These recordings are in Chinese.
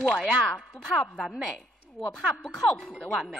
我呀不怕完美，我怕不靠谱的完美。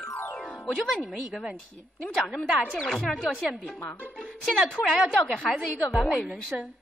我就问你们一个问题：你们长这么大见过天上掉馅饼吗？现在突然要掉给孩子一个完美人生，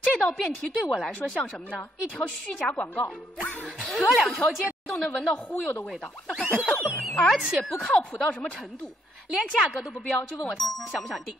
这道辩题对我来说像什么呢？一条虚假广告，隔两条街都能闻到忽悠的味道，而且不靠谱到什么程度，连价格都不标，就问我想不想订。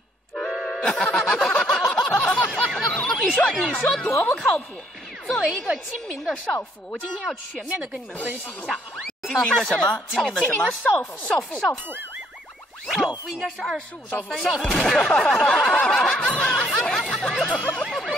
你说你说多不靠谱？作为一个精明的少妇，我今天要全面的跟你们分析一下。精明的什么？精明的什么？少妇，少妇，少妇，少妇应该是二十五到三十。少妇就是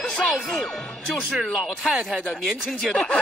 少妇就是老太太的年轻阶段。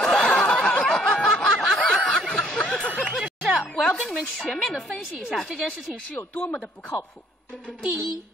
就是我要跟你们全面的分析一下这件事情是有多么的不靠谱。第一。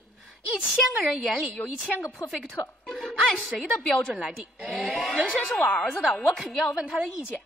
一千个人眼里有一千个 perfect，按谁的标准来定？人生是我儿子的，我肯定要问他的意见。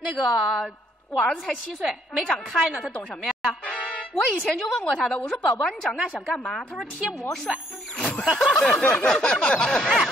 那个，我儿子才七岁，没长开呢，他懂什么呀？我以前就问过他的，我说宝宝，你长大想干嘛？他说贴膜帅。哎，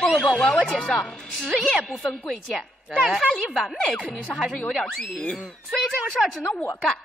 不不不，我我解释啊，职业不分贵贱，但是他离完美肯定是还是有点距离，所以这个事儿只能我干。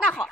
那好，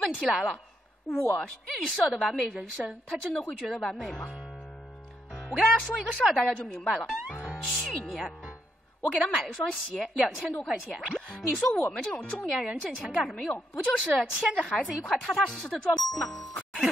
问题来了。我预设的完美人生，他真的会觉得完美吗？我跟大家说一个事儿，大家就明白了。去年，我给他买了一双鞋，两千多块钱。你说我们这种中年人挣钱干什么用？不就是牵着孩子一块踏踏实实的装吗？哎，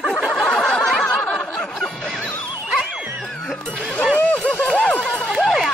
对呀。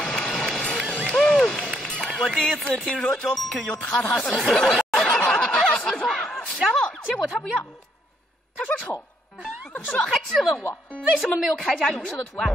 我第一次听说装可以用踏踏实实。踏踏实实装，然后结果他不要。他说丑，说还质问我为什么没有铠甲勇士的图案？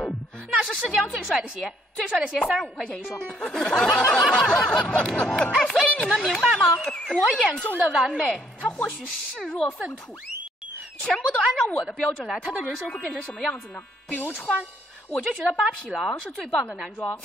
那是世界上最帅的鞋，最帅的鞋三十五块钱一双。哎，所以你们明白吗？我眼中的完美，他或许视若粪土，全部都按照我的标准来，他的人生会变成什么样子呢？比如穿，我就觉得八匹狼是最棒的男装。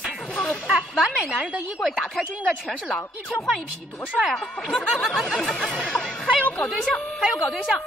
哎，完美男人的衣柜打开就应该全是狼，一天换一匹，多帅啊！还有搞对象，还有搞对象，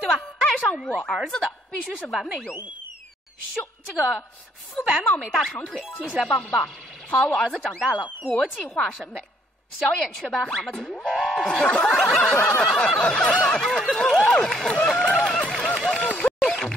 对吧？爱上我儿子的必须是完美尤物，胸这个肤白貌美大长腿，听起来棒不棒？好，我儿子长大了，国际化审美，小眼雀斑蛤蟆嘴。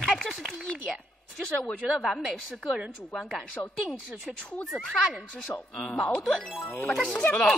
哎，这是第一点，就是我觉得完美是个人主观感受，定制却出自他人之手，矛盾，对吧？它实现不了，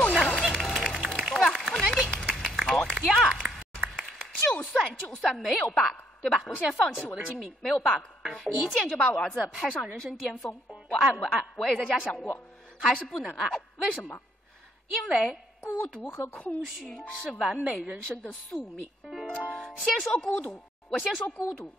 不能定，对吧？不能定。好，第二。就算没有 bug，对吧？我现在放弃我的精明，没有 bug，一键就把我儿子拍上人生巅峰。我按不按？我也在家想过，还是不能按。为什么？因为孤独和空虚是完美人生的宿命。先说孤独，我先说孤独。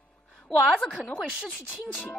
我儿子可能会失去亲情，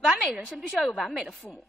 完美人生必须要有完美的父母。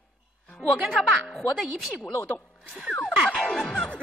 我跟他爸活得一屁股漏洞，哎，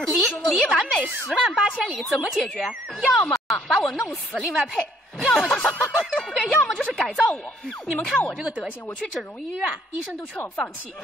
离 离完美十万八千里，怎么解决？要么把我弄死，另外配；要么就是 对，要么就是改造我。你们看我这个德行，我去整容医院，医生都劝我放弃。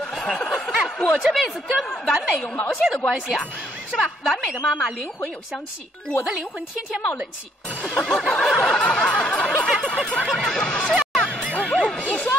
哎，我这辈子跟完美有毛线的关系啊？是吧？完美的妈妈灵魂有香气，我的灵魂天天冒冷气。是啊，你说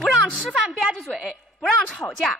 不让吃饭吧唧嘴。不让吵架，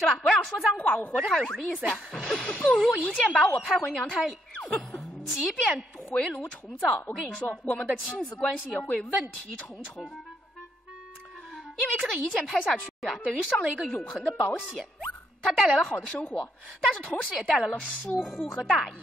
是吧？不让说脏话，我活着还有什么意思呀？不如一键把我拍回娘胎里。即便回炉重造，我跟你说，我们的亲子关系也会问题重重。因为这个一键拍下去啊，等于上了一个永恒的保险，它带来了好的生活，但是同时也带来了疏忽和大意。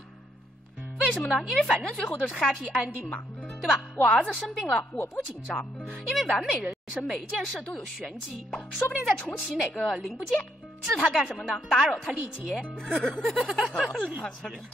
为什么呢？因为反正最后都是 happy ending 嘛，对吧？我儿子生病了，我不紧张，因为完美人生每一件事都有玄机，说不定再重启哪个零部件，治他干什么呢？打扰他历劫。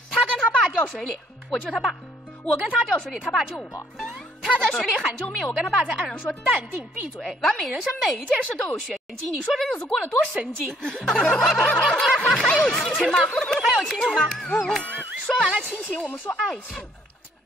他跟他爸掉水里，我救他爸；我跟他掉水里，他爸救我。他在水里喊救命，我跟他爸在岸上说淡定闭嘴。完美人生每一件事都有玄机，你说这日子过得多神经？还 还有亲情吗？还有亲情吗？说完了亲情，我们说爱情。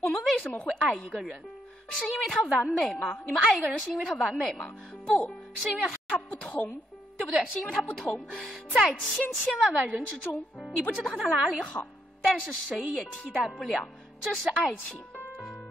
我们为什么会爱一个人？是因为他完美吗？你们爱一个人是因为他完美吗？不是因为他不同，对不对？是因为他不同，在千千万万人之中，你不知道他哪里好，但是谁也替代不了，这是爱情。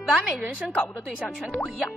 完美人生搞过的对象全都一样，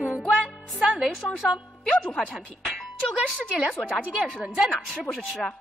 五官三维双商，标准化产品，就跟世界连锁炸鸡店似的，你在哪吃不是吃啊？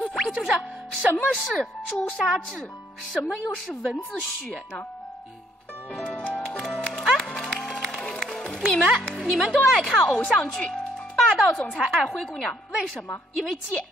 是不是？什么是朱砂痣？什么又是蚊子血呢？哎，你们你们都爱看偶像剧，霸道总裁爱灰姑娘，为什么？因为贱。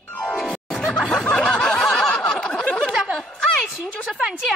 是不是？爱情就是犯贱！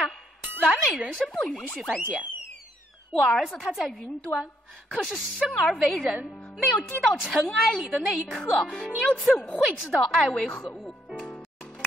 完美人生不允许犯贱。我儿子他在云端，可是生而为人，没有低到尘埃里的那一刻，你又怎会知道爱为何物？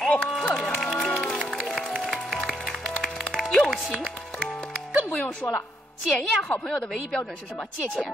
好，特别好。友情，更不用说了。检验好朋友的唯一标准是什么？借钱。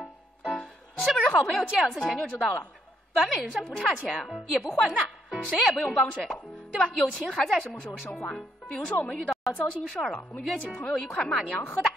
是不是好朋友借两次钱就知道了？完美人生不差钱，也不患难，谁也不用帮谁，对吧？友情还在什么时候升华？比如说我们遇到糟心事儿了，我们约几个朋友一块骂娘喝大，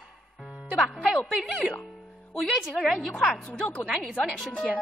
对吧？还有被绿了，我约几个人一块诅咒狗男女早点升天。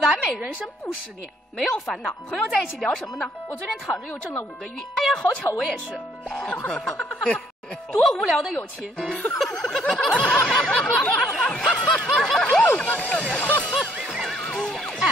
完美人生不失恋，没有烦恼。朋友在一起聊什么呢？我昨天躺着又挣了五个亿。哎呀，好巧，我也是。多无聊的友情。哎，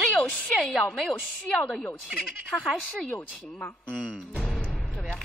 只有炫耀没有需要的友情，它还是友情吗？嗯，特别好。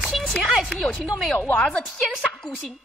亲情、爱情、友情都没有，我儿子天煞孤星。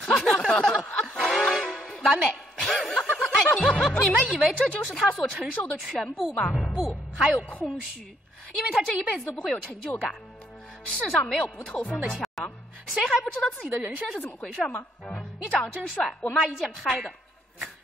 完美。哎，你你们以为这就是他所承受的全部吗？不，还有空虚，因为他这一辈子都不会有成就感。世上没有不透风的墙，谁还不知道自己的人生是怎么回事吗？你长得真帅，我妈一键拍的；你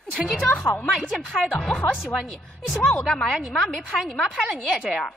你成绩真好，我妈一键拍的。我好喜欢你，你喜欢我干嘛呀？你妈没拍，你妈拍了你也这样。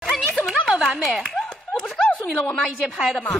哎，你怎么那么完美？我不是告诉你了，我妈一键拍的吗？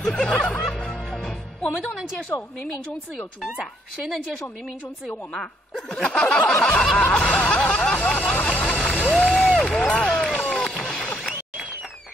我们都能接受冥冥中自有主宰，谁能接受冥冥中自有我妈？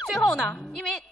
最后呢，因为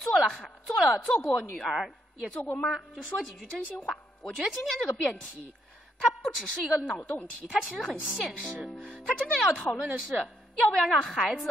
做了孩，做了做过女儿，也做过妈，就说几句真心话。我觉得今天这个辩题，它不只是一个脑洞题，它其实很现实。它真正要讨论的是，要不要让孩子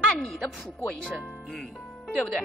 按你的谱过一生？嗯，对不对？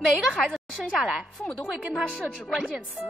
每一个孩子生下来，父母都会跟他设置关键词。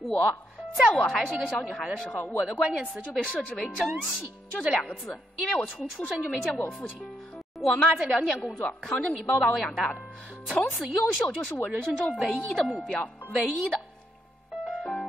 我在我还是一个小女孩的时候，我的关键词就被设置为争气，就这两个字。因为我从出生就没见过我父亲，我妈在粮店工作，扛着米包把我养大的。从此，优秀就是我人生中唯一的目标，唯一的。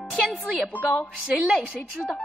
天资也不高，谁累谁知道。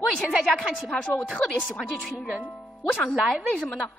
我以前在家看《奇葩说》，我特别喜欢这群人，我想来，为什么呢？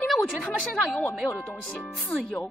因为我觉得他们身上有我没有的东西，自由。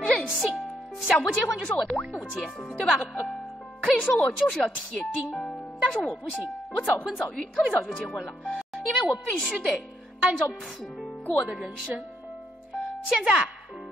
任性，想不结婚就说我不结，对吧？可以说我就是要铁钉，但是我不行，我早婚早育，特别早就结婚了，因为我必须得按照谱过的人生。现在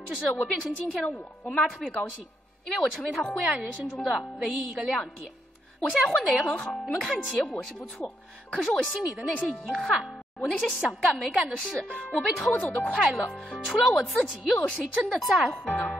就是我变成今天的我，我妈特别高兴，因为我成为她灰暗人生中的唯一一个亮点。我现在混的也很好，你们看结果是不错，可是我心里的那些遗憾，我那些想干没干的事，我被偷走的快乐，除了我自己，又有谁真的在乎呢？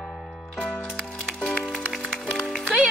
所以，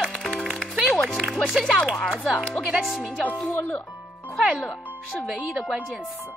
所以我我生下我儿子，我给他起名叫多乐，快乐是唯一的关键词。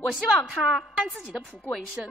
我希望他按自己的谱过一生，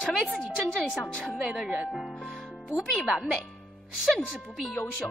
成为自己真正想成为的人，不必完美，甚至不必优秀。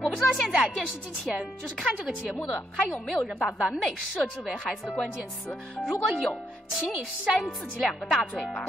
我不知道现在电视机前就是看这个节目的，还有没有人把完美设置为孩子的关键词？如果有，请你扇自己两个大嘴巴。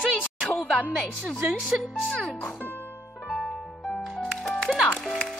追求完美是人生至苦。真的，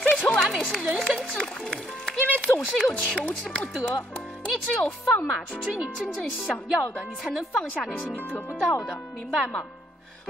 追求完美是人生至苦，因为总是有求之不得。你只有放马去追你真正想要的，你才能放下那些你得不到的，明白吗？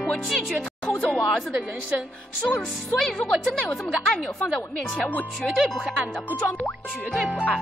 我拒绝偷走我儿子的人生，所所以如果真的有这么个按钮放在我面前，我绝对不会按的，不装，绝对不按。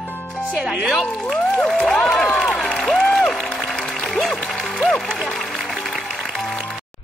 谢谢大家。特别好。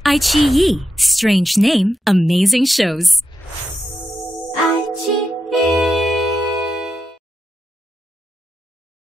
iQIYI Strange Name Amazing Shows。